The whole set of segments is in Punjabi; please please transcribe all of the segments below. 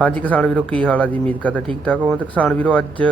ਹਾਂਜੀ ਕਿਸਾਨ ਵੀਰੋ, ਕੀ ਹਾਲ ਆ ਜੀ? ਉਮੀਦ ਕਰਦਾ ਠੀਕ ਠਾਕ ਹੋ ਤੇ ਕਿਸਾਨ ਵੀਰੋ, ਅੱਜ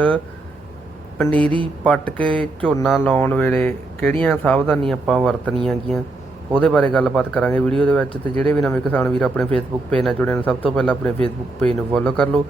ਪਨੀਰੀ ਪੱਟ ਕੇ ਝੋਨਾ ਲਾਉਣ ਵੇਲੇ ਕਿਹੜੀਆਂ ਸਾਵਧਾਨੀਆਂ ਆਪਾਂ ਵਰਤਣੀਆਂ ਗੀਆਂ? ਉਹਦੇ ਬਾਰੇ ਗੱਲਬਾਤ ਕਰਾਂਗੇ ਵੀਡੀਓ ਦੇ ਵਿੱਚ। ਤੇ ਜਿਹੜੇ ਵੀ ਨਵੇਂ ਕਿਸਾਨ ਵੀਰ ਆਪਣੇ ਫੇਸਬੁੱਕ ਪੇਜ ਨਾਲ ਜੁੜੇ ਨੇ, ਸਭ ਤੋਂ ਪਹਿਲਾਂ ਆਪਣੇ ਫੇਸਬੁੱਕ ਪੇਜ ਨੂੰ ਫੋਲੋ ਕਰ ਲਓ।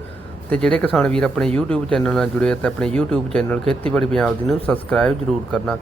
ਤੇ ਜਿਹੜੇ ਕਿਸਾਨ ਵੀਰ ਆਪਣੇ YouTube ਚੈਨਲ ਨਾਲ ਜੁੜੇ ਆ, ਤੇ ਆਪਣੇ YouTube ਚੈਨਲ ਖੇਤੀਬਾੜੀ ਪੰਜਾਬ ਦੀ ਨੂੰ ਸਬਸਕ੍ਰਾਈਬ ਜ਼ਰੂਰ ਕਰਨਾ।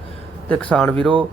ਤੇ ਕਿਸਾਨ ਵੀਰੋ,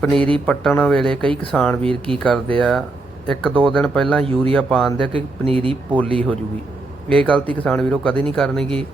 ਪਨੀਰੀ ਪੱਟਣ ਵੇਲੇ ਕਈ ਕਿਸਾਨ ਵੀਰ ਕੀ ਕਰਦੇ ਆ? ਇੱਕ ਦੋ ਦਿਨ ਪਹਿਲਾਂ ਯੂਰੀਆ ਪਾ ਦਿੰਦੇ ਆ ਕਿ ਪਨੀਰੀ ਪੋਲੀ ਹੋ ਜੂਗੀ। ਇਹ ਗਲਤੀ ਕਿਸਾਨ ਵੀਰੋ ਕਦੇ ਨਹੀਂ ਕਰਨੀਗੀ,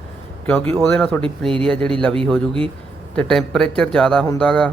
ਕਿਉਂਕਿ ਉਹਦੇ ਨਾਲ ਤੁਹਾਡੀ ਪਨੀਰੀ ਆ ਜਿਹੜੀ ਲਵੀ ਹੋ ਜੂਗੀ ਤੇ ਟੈਂਪਰੇਚਰ ਜ਼ਿਆਦਾ ਹੁੰਦਾਗਾ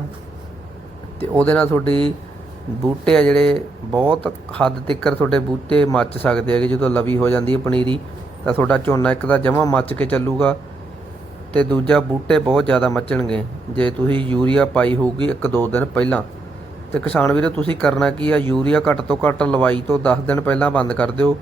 ਤੇ ਉਹਦੇ ਨਾਲ ਤੁਹਾਡੀ ਬੂਟੇ ਆ ਜਿਹੜੇ ਬਹੁਤ ਹੱਦ ਤੱਕ ਤੁਹਾਡੇ ਬੂਟੇ ਮੱਚ ਸਕਦੇ ਹੈਗੇ, ਜਦੋਂ ਲਵੀ ਹੋ ਜਾਂਦੀ ਹੈ ਪਨੀਰੀ, ਤਾਂ ਤੁਹਾਡਾ ਝੋਨਾ ਇੱਕ ਤਾਂ ਜਮਾ ਮੱਚ ਕੇ ਚੱਲੂਗਾ ਤੇ ਦੂਜਾ ਬੂਟੇ ਬਹੁਤ ਜ਼ਿਆਦਾ ਮੱਚਣਗੇ। ਜੇ ਤੁਸੀਂ ਯੂਰੀਆ ਪਾਈ ਹੋਊਗੀ ਇੱਕ ਦੋ ਦਿਨ ਪਹਿਲਾਂ ਤੇ ਕਿਸਾਨ ਵੀਰੋ, ਤੁਸੀਂ ਕਰਨਾ ਕੀ ਆ? ਯੂਰੀਆ ਘੱਟ ਤੋਂ ਘੱਟ ਲਵਾਈ ਤੋਂ 10 ਦਿਨ ਪਹਿਲਾਂ ਬੰਦ ਕਰ ਦਿਓ।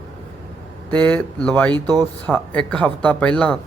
ਤੇ ਲਵਾਈ ਤੋਂ ਸਾ- ਇੱਕ ਹਫ਼ਤਾ ਪਹਿਲਾਂ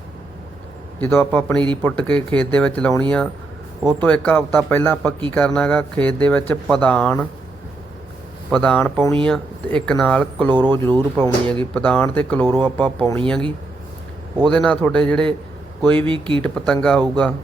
ਜਦੋਂ ਆਪਾਂ ਪਨੀਰੀ ਪੁੱਟ ਕੇ ਖੇਤ ਦੇ ਵਿੱਚ ਲਾਉਣੀ ਆ, ਉਹ ਤੋਂ ਇੱਕ ਹਫ਼ਤਾ ਪਹਿਲਾਂ ਆਪਾਂ ਕੀ ਕਰਨਾਗਾ ਖੇਤ ਦੇ ਵਿੱਚ ਪਦਾਨ ਪਦਾਨ ਪਾਉਣੀ ਆ ਤੇ ਇੱਕ ਨਾਲ ਕਲੋਰੋ ਜ਼ਰੂਰ ਪਾਉਣੀ ਹੈਗੀ। ਪਦਾਨ ਤੇ ਕਲੋਰੋ ਆਪਾਂ ਪਾਉਣੀ ਹੈਗੀ। ਉਹਦੇ ਨਾਲ ਤੁਹਾਡੇ ਜਿਹੜੇ ਕੋਈ ਵੀ ਕੀਟ ਪਤੰਗਾ ਹੋਊਗਾ,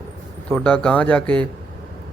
ਤੁਹਾਡਾ ਗਾਂ ਜਾ ਕੇ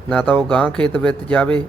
ਨਾ ਤਾਂ ਉਹ ਗਾਂ ਖੇਤ ਵਿੱਚ ਜਾਵੇ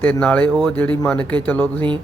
ਤੇ ਨਾਲੇ ਉਹ ਜਿਹੜੀ ਮੰਨ ਕੇ ਚੱਲੋ ਤੁਸੀਂ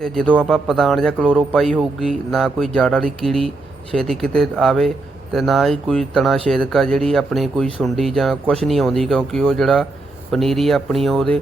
ਤੇ ਜਦੋਂ ਆਪਾਂ ਪਤਾਣ ਜਾਂ ਕਲੋਰੋ ਪਾਈ ਹੋਊਗੀ, ਨਾ ਕੋਈ ਜੜ ਵਾਲੀ ਕੀੜੀ ਛੇਤੀ ਕਿਤੇ ਆਵੇ ਤੇ ਨਾ ਹੀ ਕੋਈ ਤਣਾ ਛੇਦਕਾ ਜਿਹੜੀ ਆਪਣੀ ਕੋਈ ਸੁੰਡੀ ਜਾਂ ਕੁਝ ਨਹੀਂ ਆਉਂਦੀ ਕਿਉਂਕਿ ਉਹ ਜਿਹੜਾ ਪਨੀਰੀ ਆਪਣੀ ਉਹਦੇ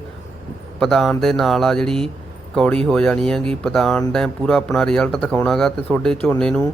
ਪਤਾਣ ਦੇ ਨਾਲ ਆ ਜਿਹੜੀ ਕੌੜੀ ਹੋ ਜਾਣੀ ਹੈਗੀ। ਪਤਾਣ ਦਾ ਪੂਰਾ ਆਪਣਾ ਰਿਜ਼ਲਟ ਦਿਖਾਉਣਾਗਾ ਤੇ ਤੁਹਾਡੇ ਝੋਨੇ ਨੂੰ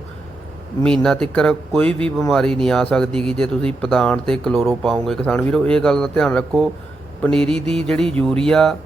ਮਹੀਨਾ ਤੱਕਰ ਕੋਈ ਵੀ ਬਿਮਾਰੀ ਨਹੀਂ ਆ ਸਕਦੀ ਕਿ ਜੇ ਤੁਸੀਂ ਪਤਾਣ ਤੇ ਕਲੋਰੋ ਪਾਓਗੇ। ਕਿਸਾਨ ਵੀਰੋ, ਇਹ ਗੱਲ ਦਾ ਧਿਆਨ ਰੱਖੋ ਪਨੀਰੀ ਦੀ ਜਿਹੜੀ ਯੂਰੀਆ,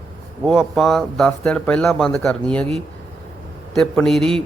ਉਹ ਆਪਾਂ 10 ਦਿਨ ਪਹਿਲਾਂ ਬੰਦ ਕਰਨੀ ਹੈਗੀ। ਤੇ ਪਨੀਰੀ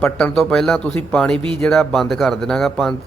ਪੱਟਣ ਤੋਂ ਪਹਿਲਾਂ ਤੁਸੀਂ ਪਾਣੀ ਵੀ ਜਿਹੜਾ ਬੰਦ ਕਰ ਦੇਣਾਗਾ ਪੰਜ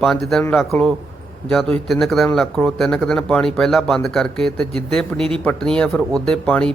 ਪੰਜ ਦਿਨ ਰੱਖ ਲਓ ਜਾਂ ਤੁਸੀਂ ਤਿੰਨ ਕੁ ਦਿਨ ਰੱਖ ਲਓ। ਤਿੰਨ ਕੁ ਦਿਨ ਪਾਣੀ ਪਹਿਲਾਂ ਬੰਦ ਕਰਕੇ ਤੇ ਜਿੱਦੇ ਪਨੀਰੀ ਪੱਟਣੀ ਹੈ ਫਿਰ ਉਹਦੇ ਪਾਣੀ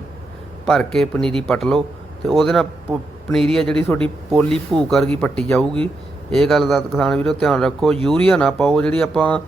ਭਰ ਕੇ ਪਨੀਰੀ ਪੱਟ ਲਓ। ਤੇ ਉਹਦੇ ਨਾਲ ਪ- ਪਨੀਰੀ ਆ ਜਿਹੜੀ ਤੁਹਾਡੀ ਪੋਲੀ ਭੂ ਕਰਗੀ ਪੱਟੀ ਜਾਊਗੀ। ਇਹ ਗੱਲ ਦਾ ਕਿਸਾਨ ਵੀਰੋ ਧਿਆਨ ਰੱਖੋ। ਯੂਰੀਆ ਨਾ ਪਾਓ ਜਿਹੜੀ ਆਪਾਂ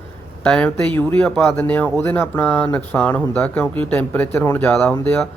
ਟਾਈਮ ਤੇ ਯੂਰੀਆ ਪਾ ਦਿੰਦੇ ਆ, ਉਹਦੇ ਨਾਲ ਆਪਣਾ ਨੁਕਸਾਨ ਹੁੰਦਾ ਕਿਉਂਕਿ ਟੈਂਪਰੇਚਰ ਹੁਣ ਜ਼ਿਆਦਾ ਹੁੰਦੇ ਆ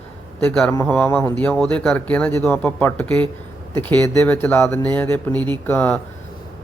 ਤੇ ਗਰਮ ਹਵਾਵਾਂ ਹੁੰਦੀਆਂ, ਉਹਦੇ ਕਰਕੇ ਨਾ ਜਦੋਂ ਆਪਾਂ ਪੱਟ ਕੇ ਤੇ ਖੇਤ ਦੇ ਵਿੱਚ ਲਾ ਦਿੰਨੇ ਆ ਕਿ ਪਨੀਰੀ ਕ-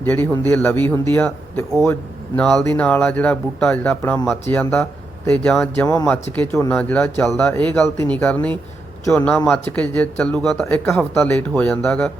ਜਿਹੜੀ ਹੁੰਦੀ ਹੈ ਲਵੀ ਹੁੰਦੀ ਆ, ਤੇ ਉਹ ਨਾਲ ਦੀ ਨਾਲ ਆ ਜਿਹੜਾ ਬੂਟਾ ਜਿਹੜਾ ਆਪਣਾ ਮੱਚ ਜਾਂਦਾ ਤੇ ਜਾਂ ਜਮਾਂ ਮੱਚ ਕੇ ਝੋਨਾ ਜਿਹੜਾ ਚੱਲਦਾ, ਇਹ ਗਲਤੀ ਨਹੀਂ ਕਰਨੀ। ਝੋਨਾ ਮੱਚ ਕੇ ਜੇ ਚੱਲੂਗਾ ਤਾਂ ਇੱਕ ਹਫ਼ਤਾ ਲੇਟ ਹੋ ਜਾਂਦਾਗਾ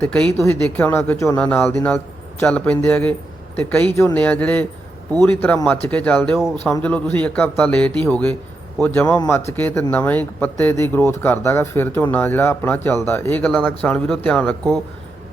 ਤੇ ਕਈ ਤੁਸੀਂ ਦੇਖਿਆ ਹੋਣਾ ਕਿ ਝੋਨਾ ਨਾਲ ਦੀ ਨਾਲ ਚੱਲ ਪੈਂਦੇ ਹੈਗੇ ਤੇ ਕਈ ਝੋਨੇ ਆ ਜਿਹੜੇ ਪੂਰੀ ਤਰ੍ਹਾਂ ਮੱਚ ਕੇ ਚੱਲਦੇ ਹੋ। ਸਮਝ ਲਓ ਤੁਸੀਂ ਇੱਕ ਹਫ਼ਤਾ ਲੇਟ ਹੀ ਹੋ ਗਏ। ਉਹ ਜਮਾਂ ਮੱਚ ਕੇ ਤੇ ਨਵੇਂ ਪੱਤੇ ਦੀ ਗਰੋਥ ਕਰਦਾਗਾ ਫਿਰ ਝੋਨਾ ਜਿਹੜਾ ਆਪਣਾ ਚੱਲਦਾ। ਇਹ ਗੱਲਾਂ ਦਾ ਕਿਸਾਨ ਵੀਰੋ ਧਿਆਨ ਰੱਖੋ।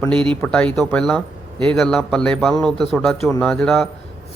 ਪਨੀਰੀ ਪਟਾਈ ਤੋਂ ਪਹਿਲਾਂ ਇਹ ਗੱਲਾਂ ਪੱਲੇ ਬੰਨ ਲਓ ਤੇ ਤੁਹਾਡਾ ਝੋਨਾ ਜਿਹੜਾ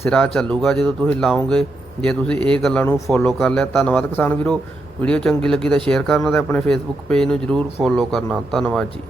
ਸਿਰਾ ਚੱਲੂਗਾ। ਜਦੋਂ ਤੁਸੀਂ ਲਾਓਗੇ, ਜੇ ਤੁਸੀਂ ਇਹ ਗੱਲਾਂ ਨੂੰ ਫੋਲੋ ਕਰ ਲਿਆ, ਧੰਨਵਾਦ ਕਿਸਾਨ ਵੀਰੋ। ਵੀਡੀਓ ਚੰਗੀ ਲੱਗੀ ਤਾਂ ਸ਼ੇਅਰ ਕਰਨਾ ਤੇ ਆਪਣੇ ਫੇਸਬੁੱਕ ਪੇਜ ਨੂੰ ਜਰੂਰ ਫੋਲੋ ਕਰਨਾ। ਧੰਨਵਾਦ ਜੀ।